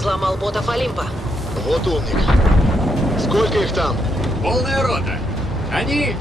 взломал ботов Олимпа. Вот умник. Сколько их там? Полная рота. Они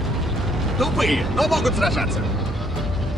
тупые, но могут сражаться.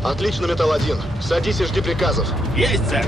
Отлично, Металл-1. Садись и жди приказов. Есть, сэр.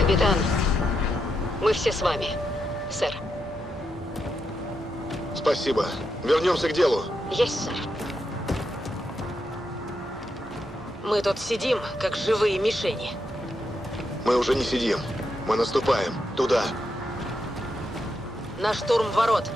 Капитан, мы все с вами, сэр. Спасибо. Вернемся к делу. Есть, сэр. Мы тут сидим, как живые мишени. Мы уже не сидим. Мы наступаем. Туда. На штурм ворот.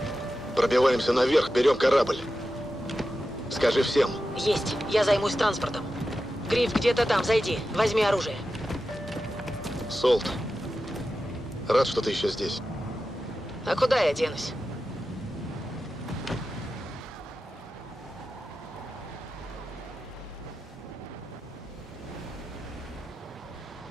Пробиваемся наверх, берем корабль. Скажи всем. Есть. Я займусь транспортом. Гриф где-то там. Зайди. Возьми оружие. Солт. Рад, что ты еще здесь. А куда я денусь?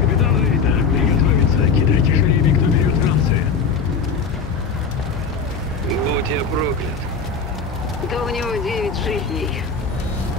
Капитан Рейда, приготовиться. Кидайте жребий, кто берет ранцы. Будь я проклят. Да у него девять жизней.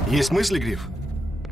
Есть мысли, Гриф?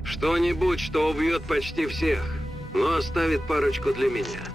Что-нибудь, что убьет почти всех, но оставит парочку для меня.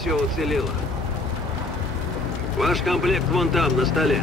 Все уцелело. Ваш комплект вон там, на столе.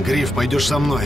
Гриф, пойдешь со мной.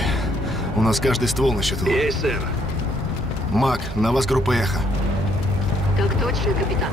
У нас каждый ствол на счету. Есть, сэр. Мак, на вас группа Эхо. Так точно, капитан.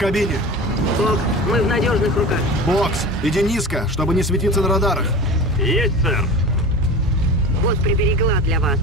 Кабине? Бог, мы в надежных руках. Бокс, иди низко, чтобы не светиться на радарах. Есть, сэр. Вот приберегла для вас.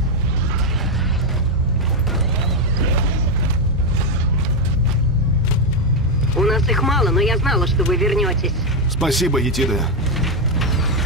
У нас их мало, но я знала, что вы вернетесь. Спасибо, Етида.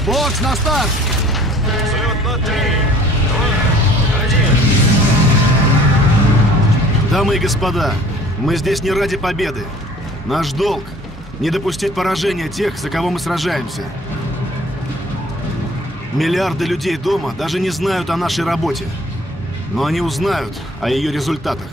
Бокс, на старт! Дамы и господа, мы здесь не ради победы. Наш долг — не допустить поражения тех, за кого мы сражаемся. Миллиарды людей дома даже не знают о нашей работе. Но они узнают о ее результатах.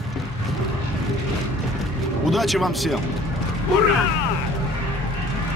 Удачи вам всем!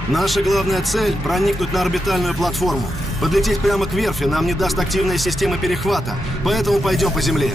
Наша главная цель — проникнуть на орбитальную платформу. Подлететь прямо к верфи нам не даст активная система перехвата, поэтому пойдем по земле.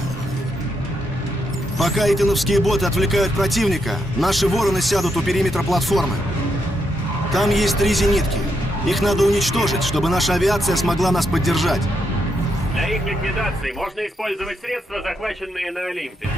Пока этиновские боты отвлекают противника, наши вороны сядут у периметра платформы. Там есть три зенитки. Их надо уничтожить, чтобы наша авиация смогла нас поддержать. Для их ликвидации можно использовать средства, захваченные на Олимпе.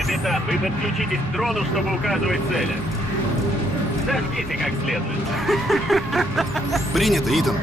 Капитан, вы подключитесь к дрону, чтобы указывать цели. Зажгите как следует. Принято, Итан.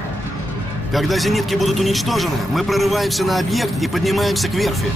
Когда зенитки будут уничтожены, мы прорываемся на объект и поднимаемся к верфи.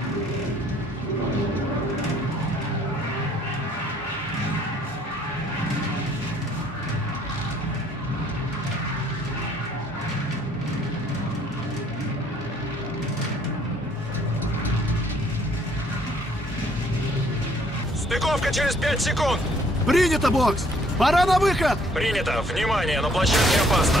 Стыковка через 5 секунд! Принято, Бокс! Пора на выход! Принято! Внимание, на площадке опасно!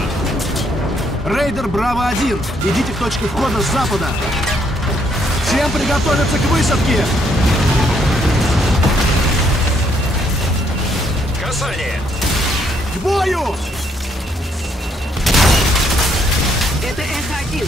Рейдер Браво-1, идите к точке входа с запада. Всем приготовиться к высадке! Касание! К бою! Это Эхо-1.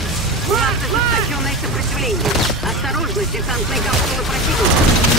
У нас ожесточенное сопротивление. Осторожно, десантные капсулы противника.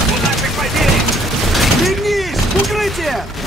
У наших потери! Легнись! В укрытие!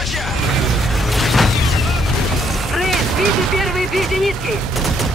Рвут нас в клочья! Рейд, вижу первые две зенитки.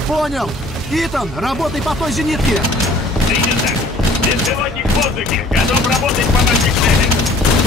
Понял! Итан, работай по той зенитке! Принято! Беспилотник в воздухе! Готов работать по вашей цели!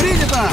Принято!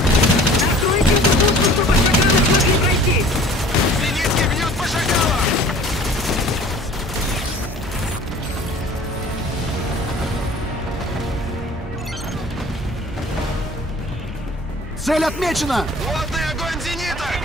Накройте эту пушку, чтобы шагалы смогли пройти. Зенитки бьют по шагалам! Цель отмечена! Плотный огонь зениток!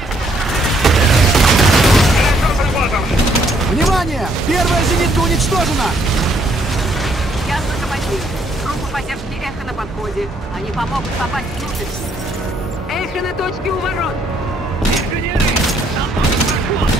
Хорошо сработал! Внимание! Первая зенитка уничтожена! Ясно, командир. Группа поддержки Эхо на подходе. Они помогут попасть внутрь. Эхо на точке у ворот. Инженеры! Нам нужен проход!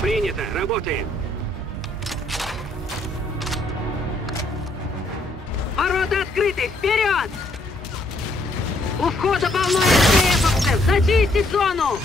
Принято, работаем. Ворота открыты! Вперед! У входа полно СТФовцев! Зачистить зону!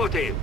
работаем.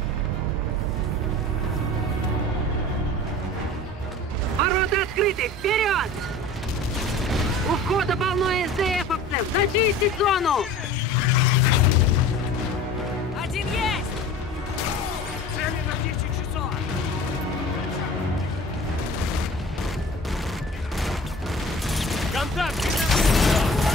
Ворота открыты! Вперед! У входа полно СДФовцев! Зачистить зону!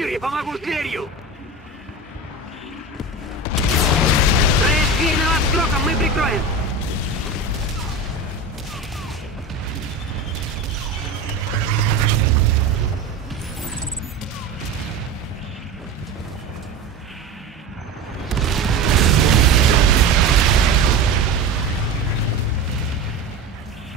Командир, я помогу с дверью!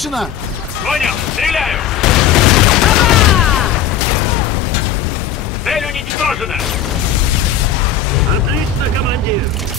Отмечена! Понял, стреляю! Цель уничтожена! Отлично, командир!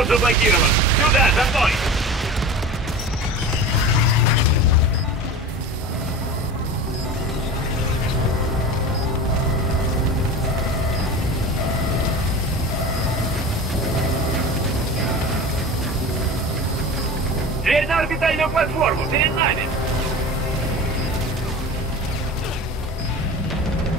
Вход заблокирован! Сюда, за мной!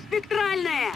Спектральная!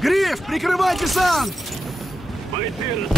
Гриф, прикрывай десант! Here.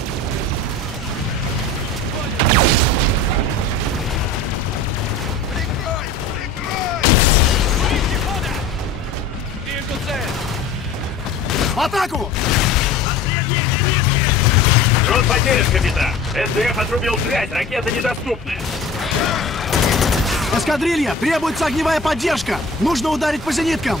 Эскадрилья! Требуется огневая поддержка! Нужно ударить по зениткам!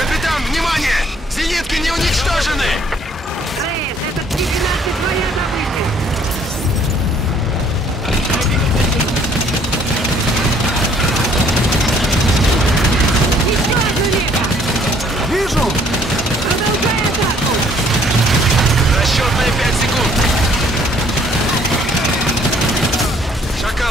Капитан, внимание! Зенитки не уничтожены!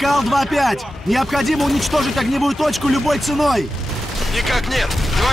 Шакал 2-5! Необходимо уничтожить огневую точку любой ценой! Никак нет!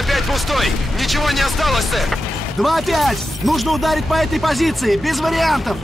2-5 пустой! Ничего не осталось, сэр! 2-5! Нужно ударить по этой позиции, без вариантов!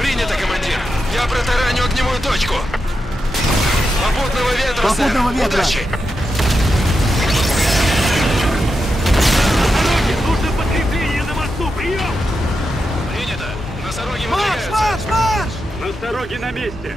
Принято, командир! Я протараню огневую точку! Попутного ветра, Попутного сэр! ветра. Удачи! Нужно подкрепление на мосту, прием! Принято! Носороги Марш, марш, марш! Носороги на месте!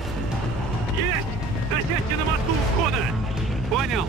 Засядьте на мосту у входа! Понял!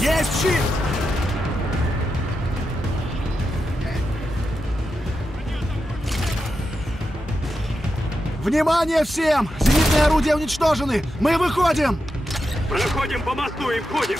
Есть щит! Внимание всем! Зенитные орудия уничтожены! Мы выходим! Проходим по мосту и входим!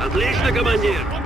Отлично, командир!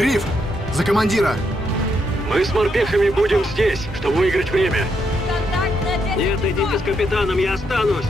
Гриф! За командира! Мы с морпехами будем здесь, чтобы выиграть время. Нет, идите с капитаном, я останусь.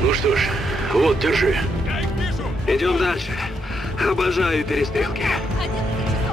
Ну что ж, вот, держи. Идем дальше. Обожаю перестрелки.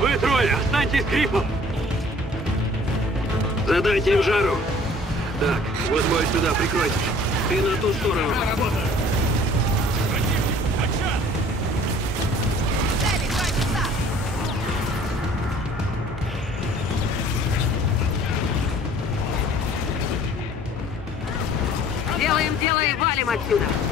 Вы трое, останьтесь с грифом! Задайте им жару. Так, вот мой сюда, прикройте. Ты на ту сторону.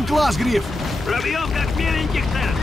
Покажи им класс, Гриф! Пробьем, как миленьких, сэр.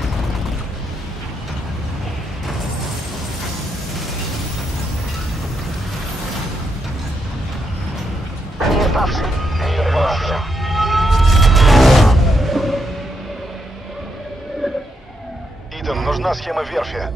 Итан, нужна схема верфи.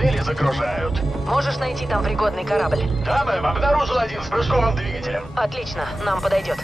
Или загружают. Можешь найти там пригодный корабль? Да, мэм, обнаружил один с прыжковым двигателем. Отлично, нам подойдет.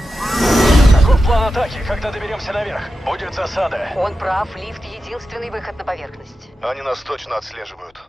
Каков план атаки, когда доберемся наверх? Будет засада. Он прав, лифт — единственный выход на поверхность. Они нас точно отслеживают.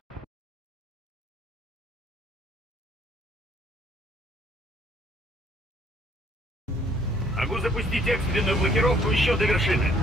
Могу запустить экстренную блокировку еще до вершины.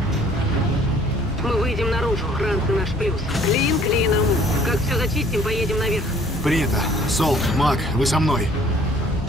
Мы выйдем наружу, Ранка наш плюс. Клин клином. Как все зачистим, поедем наверх. Принято. Солт, Мак, вы со мной.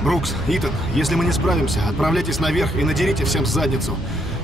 Брукс, Итан, если мы не справимся, отправляйтесь наверх и надерите всем задницу.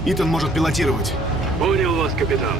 Итан может пилотировать. Понял вас, капитан.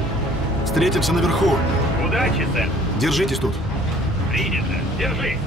Встретимся наверху. Удачи, сэр. Держитесь тут. Принято. Держись.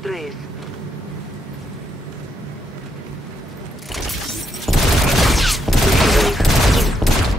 Вперед, Рейс.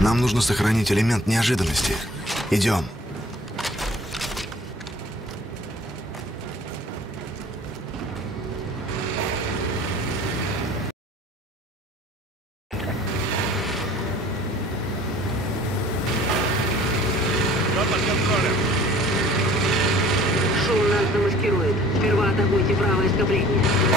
Нам нужно сохранить элемент неожиданности. Идем.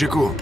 Начеку.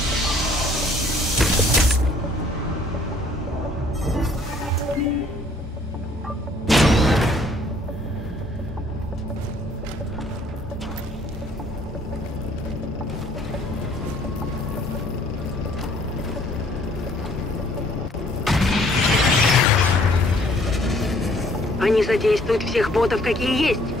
Они задействуют всех ботов, какие есть.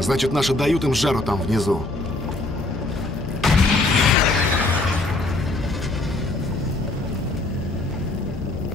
Значит, наши дают им жару там внизу.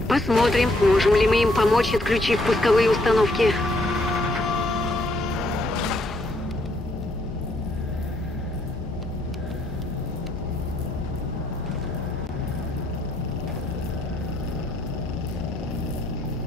Посмотрим, сможем ли мы им помочь, отключив пусковые установки.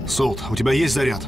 Солт, у тебя есть заряд?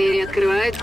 Двери открываются.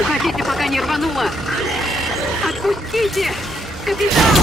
Уходите, пока не рвануло! Отпустите! Капитан!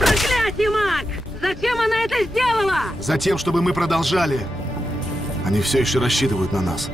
Проклятие, Мак! Зачем она это сделала? Затем, чтобы мы продолжали. Они все еще рассчитывают на нас.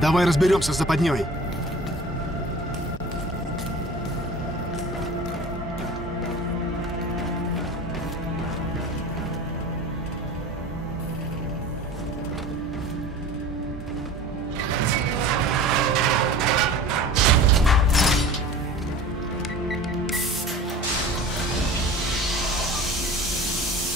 Давай разберемся с западней.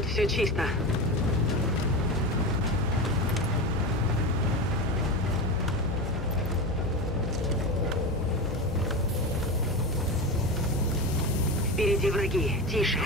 Тут все чисто. Впереди враги. Тише.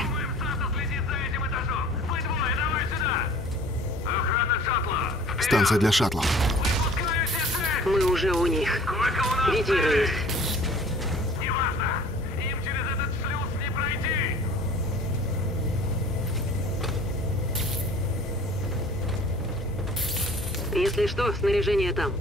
Станция для шаттлов. Мы уже у них. Веди, Рейс. Если что, снаряжение там.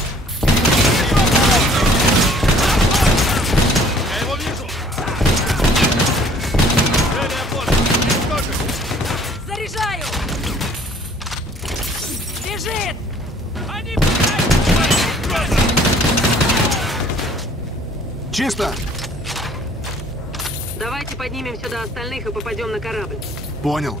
Остальных и попадем на корабль. Понял.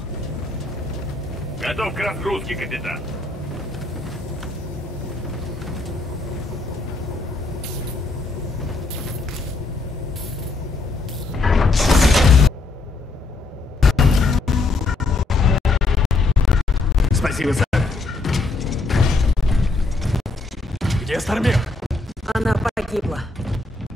Готов к разгрузке, капитан.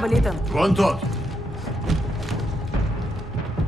Корабль, Итан? Вон тот,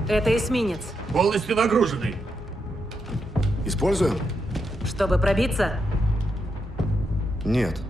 Это эсминец. полностью нагруженный. Используем? Чтобы пробиться, Нет.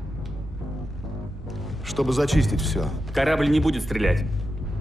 Чтобы зачистить все. Корабль не будет стрелять.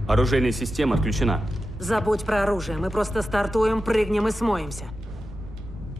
Оружейная система отключена. забудь про оружие. Мы просто стартуем, прыгнем и смоемся.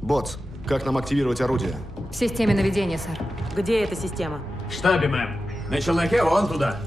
Ботс, как нам активировать орудие? В системе наведения, сэр. Где эта система? В штабе, мэм. На челноке вон туда.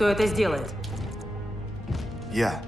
Кто это сделает? Я.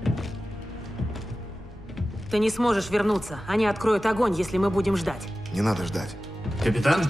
Ты не сможешь вернуться. Они откроют огонь, если мы будем ждать. Не надо ждать. Капитан?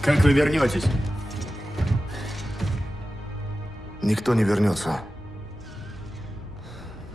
Как вы вернетесь? Никто не вернется.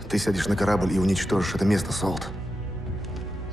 Ты сядешь на корабль и уничтожишь это место, Солт.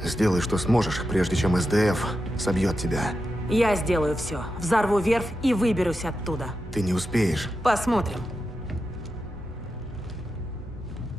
Сделай, что сможешь, прежде чем СДФ собьет тебя. Я сделаю все. Взорву верфь и выберусь оттуда. Ты не успеешь. Посмотрим.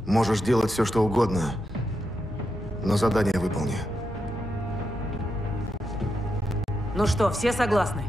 Можешь делать все, что угодно, но задание выполни. Ну что, все согласны?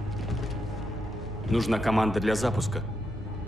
Нужна команда для запуска.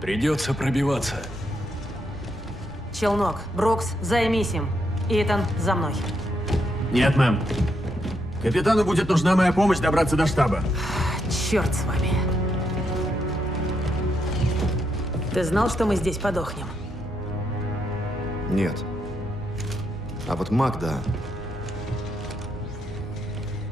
Придется пробиваться. Челнок, Брукс, займись им. Итан, за мной. Нет, мэм. Капитану будет нужна моя помощь добраться до штаба. Черт с вами. Ты знал, что мы здесь подохнем? Нет. А вот Магда...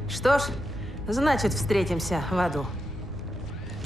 Что ж, значит, встретимся в аду.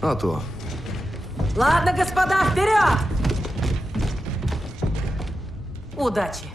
А то. Ладно, господа, вперед! Удачи.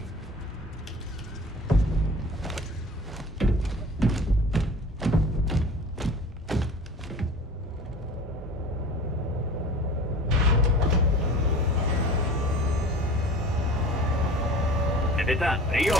Прием!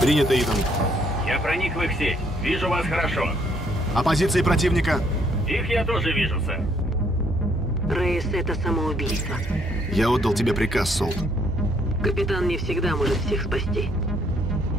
Принято, Итан. Я проник в их сеть. Вижу вас хорошо. А позиции противника? Их я тоже вижу, сэр. Рейс — это самоубийство. Я отдал тебе приказ, Солт. Капитан не всегда может всех спасти.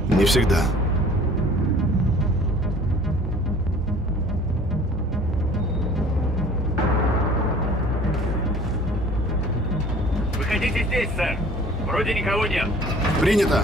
Не всегда. Выходите здесь, сэр. Вроде никого нет. Принято.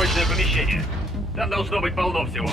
Стыковочное помещение. Там должно быть полно всего.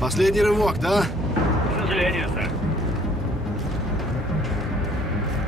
Последний рывок, да? К сожалению, сэр.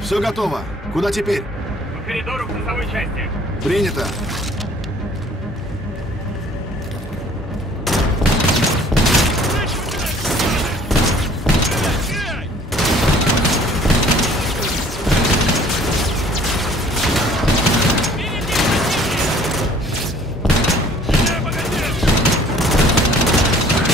Все готово. Куда теперь? По коридору к носовой части. Принято.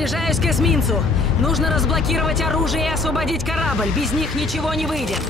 Приближаюсь к эсминцу. Нужно разблокировать оружие и освободить корабль. Без них ничего не выйдет.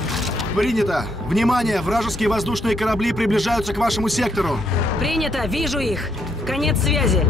Принято! Внимание! Вражеские воздушные корабли приближаются к вашему сектору. Принято, вижу их. Конец связи.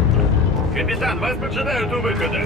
Капитан, вас поджидают у выхода.